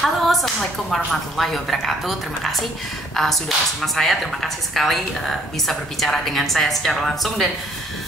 Halo, Assalamualaikum warahmatullahi wabarakatuh. Terima kasih uh, sudah bersama saya. Terima kasih sekali uh, bisa berbicara dengan saya secara langsung dan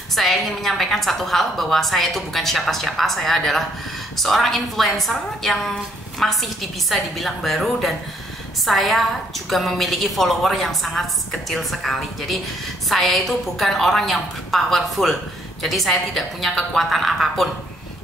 saya ingin menyampaikan satu hal bahwa saya itu bukan siapa-siapa. Saya adalah seorang influencer yang masih bisa dibilang baru dan saya juga memiliki follower yang sangat kecil sekali. Jadi saya itu bukan orang yang powerful. Jadi saya tidak punya kekuatan apa pun.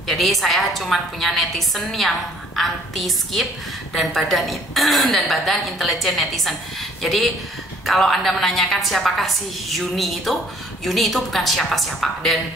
Jadi saya cuma punya netizen yang anti skip dan badan dan badan intelijen netizen. Jadi kalau Anda menanyakan siapakah si Yuni itu, Yuni itu bukan siapa-siapa dan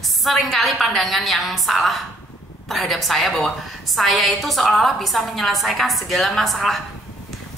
sering kali pandangan yang salah terhadap saya bahwa saya itu seolah-olah bisa menyelesaikan segala masalah.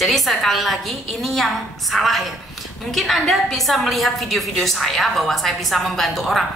Jadi sekali lagi ini yang salah ya. Mungkin Anda bisa melihat video-video saya bahwa saya bisa membantu orang.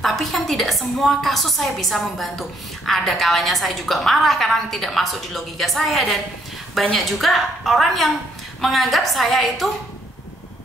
Tapi kan tidak semua kasus saya bisa membantu. Ada kalanya saya juga marah karena tidak masuk di logika saya dan banyak juga orang yang menganggap saya itu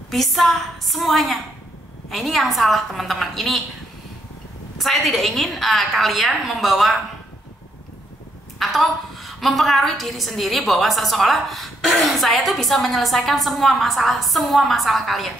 bisa semuanya. Nah, ini yang salah teman-teman. Ini saya tidak ingin uh, kalian membawa atau mempengaruhi diri sendiri bahwa seolah saya tuh bisa menyelesaikan semua masalah semua masalah kalian.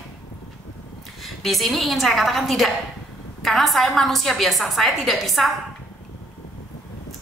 Di sini ingin saya katakan tidak karena saya manusia biasa, saya tidak bisa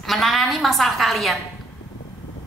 menangani masalah kalian.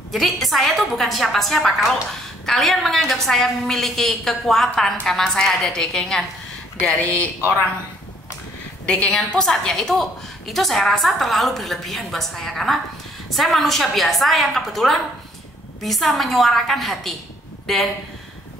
Jadi saya tuh bukan siapa-siapa. Kalau kalian menganggap saya memiliki kekuatan karena saya ada dekengan dari orang dekengan pusat ya itu itu saya rasa terlalu berlebihan buat saya karena saya manusia biasa yang kebetulan bisa menyuarakan hati dan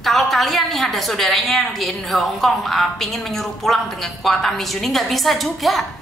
kalau kalian nih ada saudaranya yang di Hong Kong uh, pingin menyuruh pulang dengan kekuatan Mizuni nggak bisa juga.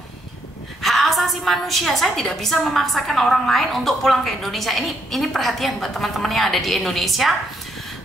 Hak asasi manusia. Saya tidak bisa memaksakan orang lain untuk pulang ke Indonesia. Ini ini perhatian buat teman-teman yang ada di Indonesia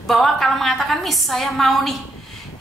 bahwa kalau mengatakan Miss saya mau nih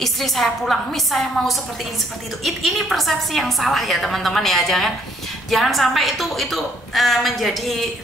istri saya pulang. Miss saya mau seperti ini seperti itu. Ini persepsi yang salah ya teman-teman ya. Jangan jangan sampai itu itu uh, menjadi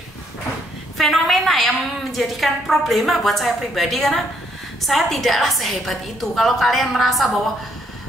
fenomena yang menjadikan problema buat saya pribadi karena saya tidaklah sehebat itu. Kalau kalian merasa bahwa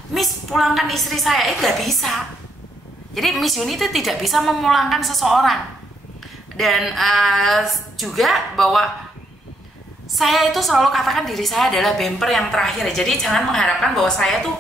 Miss pulangkan istri saya eh nggak bisa. Jadi Miss Yuni itu tidak bisa memulangkan seseorang. Dan uh, juga bahwa saya itu selalu katakan diri saya adalah bumper yang terakhir. Jadi jangan mengharapkan bahwa saya tuh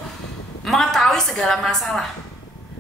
mengetahui segala masalah.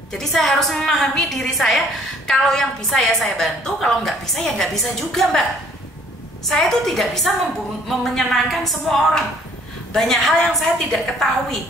Jadi saya harus memahami diri saya. Kalau yang bisa ya saya bantu kalau nggak bisa ya nggak bisa juga mbak saya tuh tidak bisa menyenangkan semua orang. Banyak hal yang saya tidak ketahui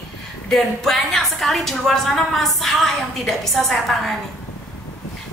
dan banyak sekali di luar sana masalah yang tidak bisa saya tangani.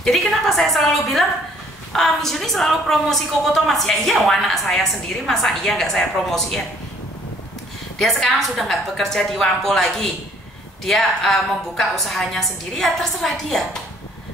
Jadi kenapa saya selalu bilang uh, Miss Yuni selalu promosi Koko Thomas? Ya iya, anak saya sendiri masa iya nggak saya promosiin? Dia sekarang sudah nggak bekerja di Wampo lagi. Dia uh, membuka usahanya sendiri ya terserah dia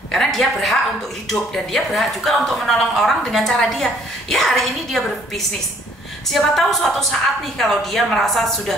karena dia berhak untuk hidup dan dia berhak juga untuk menolong orang dengan cara dia. Ya hari ini dia berbisnis. Siapa tahu suatu saat nih kalau dia merasa sudah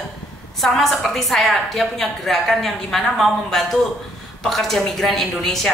sama seperti saya dia punya gerakan yang di mana mau membantu pekerja migran Indonesia.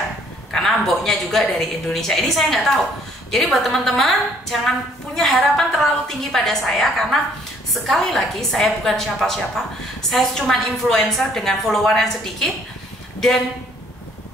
Karena mboknya juga dari Indonesia. Ini saya nggak tahu. Jadi buat teman-teman jangan punya harapan terlalu tinggi pada saya karena sekali lagi saya bukan siapa-siapa. Saya cuma influencer dengan follower yang sedikit dan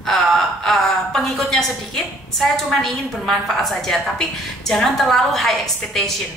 uh, uh, pengikutnya sedikit, saya cuma ingin bermanfaat saja, tapi jangan terlalu high expectation,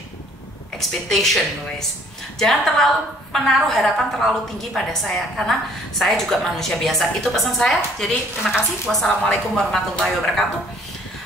expectation, guys. Jangan terlalu menaruh harapan terlalu tinggi pada saya, karena saya juga manusia biasa. Itu pesan saya. Jadi terima kasih. Wassalamualaikum warahmatullahi wabarakatuh.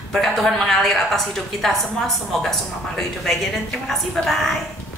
Berkat Tuhan mengalir atas hidup kita semua. Semoga semua makhluk hidup bahagia dan terima kasih. Bye bye.